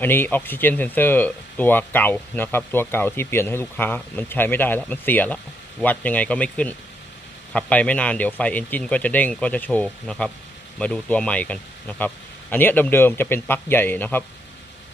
อันนี้ออกซิเจนเซนเซอร์ตัวเก่านะครับ ตัวเก่าที่เปลี่ยนให้ลูกค้ามันใช้ไม่ได้แล้ว มันเสียแล้ว วัดยังไงก็ไม่ขึ้น ขับไปไม่นานเดี๋ยวไฟเอนจินก็จะเด้งก็จะโชว์นะครับ มาดูตัวใหม่กันนะครับ อันนี้เดิมๆจะเป็นปลั๊กใหญ่นะครับ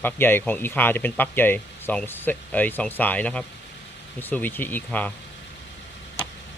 ปลั๊กใหญ่ของอีคาจะเป็นปลั๊กใหญ่สองเซไอสองสายนะครับมิซูบิชิอีคา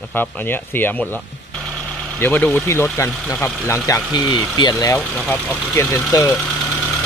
นะครับ อันนี้เสียหมดแล้ว เดี๋ยวมาดูที่รถกันนะครับ หลังจากที่เปลี่ยนแล้วนะครับออกซิเจนเซนเซอร์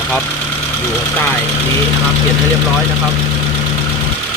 นะครับ อยู่ใต้นี้นะครับเปลี่ยนให้เรียบร้อยนะครับ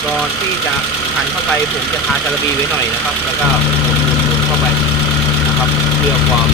ก่อนที่จะหันเข้าไปผมจะทาจาระบีไว้หน่อยนะครับ แล้วก็หมุนเข้าไปนะครับเพื่อความ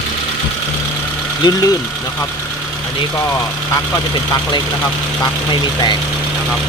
ลื่นๆนะครับ อันนี้ก็ปลั๊กก็จะเป็นปลั๊กเล็กนะครับปลั๊กไม่มีแตกนะครับ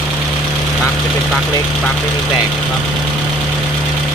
ปลั๊กจะเป็นปลั๊กเล็กปลั๊กไม่มีแตกนะครับ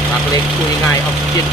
ปลั๊กเล็กคุยง่ายออกซิเจน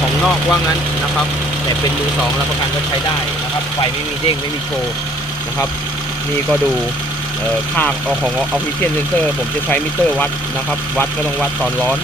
ของนอกว่างั้นนะครับ แต่เป็นมือสองรับประกันก็ใช้ได้นะครับ ไฟไม่มีเด้งไม่มีโชว์นะครับ นี่ก็ดูเอ่อค่าของออกซิเจนเซนเซอร์ ผมจะใช้มิเตอร์วัดนะครับ วัดก็ต้องวัดตอนร้อน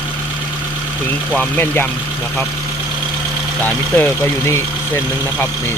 ถึงความแม่นยำนะครับ สายมิเตอร์ก็อยู่นี่เส้นนึงนะครับนี่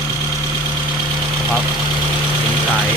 นะครับถึงสาย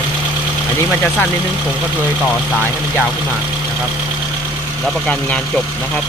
อันนี้มันจะสั้นนิดนึงผมก็เลยต่อสายให้มันยาวขึ้นมานะครับ รับประกันงานจบนะครับ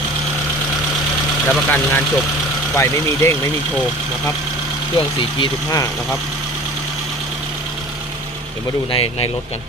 รับประกันงานจบไฟไม่มีเด้งไม่มีโชว์นะครับ เครื่อง 4G 15 นะครับ เดี๋ยวมาดูในในรถกัน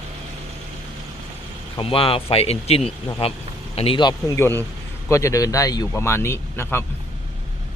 คำว่าไฟเอนจินนะครับ อันนี้รอบเครื่องยนต์ก็จะเดินได้อยู่ประมาณนี้นะครับ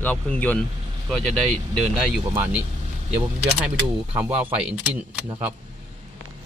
รอบเครื่องยนต์ก็จะได้เดินได้อยู่ประมาณนี้ เดี๋ยวผมจะให้ไปดูคำว่าไฟเอนจินนะครับ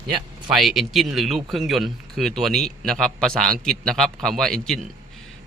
เนี่ยไฟเอนจินหรือรูปเครื่องยนต์คือตัวนี้นะครับ ภาษาอังกฤษนะครับคำว่าเอนจิน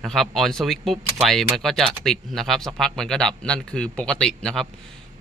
นะครับออนสวิตปุ๊บไฟมันก็จะติดนะครับ สักพักมันก็ดับนั่นคือปกตินะครับ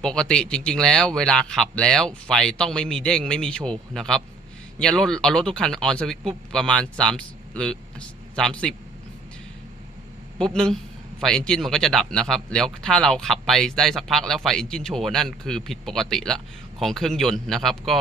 ปกติจริง ๆ แล้วเวลาขับแล้วไฟต้องไม่มีเด้งไม่มีโชว์นะครับเนี่ยรถเอารถทุกคันออนสวิตปุ๊บประมาณ 3 หรือ 30 ปุ๊บนึงไฟเอนจินมันก็จะดับนะครับ แล้วถ้าเราขับไปได้สักพักแล้วไฟเอนจินโชว์นั่นคือผิดปกติละของเครื่องยนต์นะครับ ก็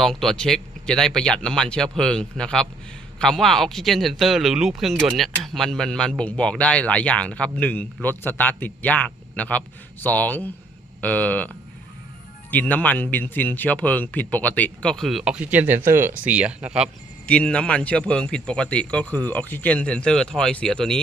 ลองตรวจเช็คจะได้ประหยัดน้ำมันเชื้อเพลิงนะครับคำว่าออกซิเจนเซนเซอร์หรือรูปเครื่องยนต์เนี่ยมันมันมันบ่งบอกได้หลายอย่างนะครับ 1. รถสตาร์ทติดยากนะครับ 2. เอ่อกินน้ำมันบินซินเชื้อเพลิงผิดปกติก็คือออกซิเจนเซนเซอร์เสียนะครับ กินน้ำมันเชื้อเพลิงผิดปกติก็คือออกซิเจนเซนเซอร์ทอยเสียตัวนี้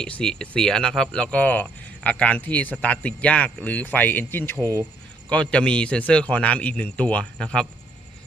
เสียนะครับ แล้วก็อาการที่สตาร์ทติดยากหรือไฟเอนจินโชว์ก็จะมีเซนเซอร์คอน้ำอีกหนึ่งตัวนะครับ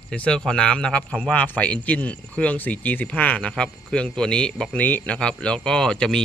เซนเซอร์คอน้ำนะครับคำว่าไฟเอนจินเครื่อง 4G15 นะครับ เครื่องตัวนี้บล็อกนี้นะครับ แล้วก็จะมี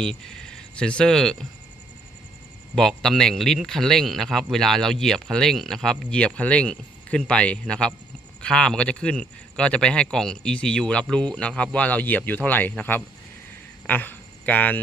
เซนเซอร์ บอกตำแหน่งลิ้นคันเร่งนะครับ เวลาเราเหยียบคันเร่งนะครับ เหยียบคันเร่งขึ้นไปนะครับ ค่ามันก็จะขึ้น ก็จะไปให้กล่อง ECU รับรู้นะครับ ว่าเราเหยียบอยู่เท่าไหร่นะครับอะการ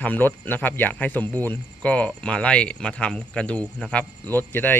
ทำรถนะครับ อยากให้สมบูรณ์ก็มาไล่มาทำกันดูนะครับ รถจะได้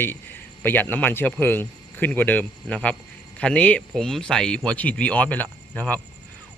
ประหยัดน้ำมันเชื้อเพลิงขึ้นกว่าเดิมนะครับ คันนี้ผมใส่หัวฉีด v ีออสไปแล้วนะครับ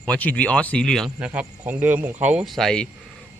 หัวฉีด v ีออสสีเหลืองนะครับ ของเดิมของเขาใส่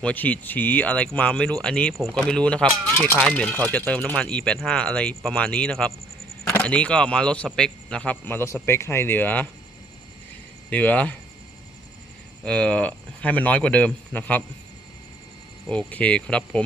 หัวฉีดฉีอะไรมาไม่รู้อันนี้ผมก็ไม่รู้นะครับคล้ายๆเหมือนเขาจะเติมน้ำมัน E85 อะไรประมาณนี้นะครับ อันนี้ก็มาลดสเปคนะครับ มาลดสเปคให้เหลือ เหลือ เอ่อให้มันน้อยกว่าเดิมนะครับ โอเคครับผม